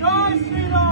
జై శ్రీరామ్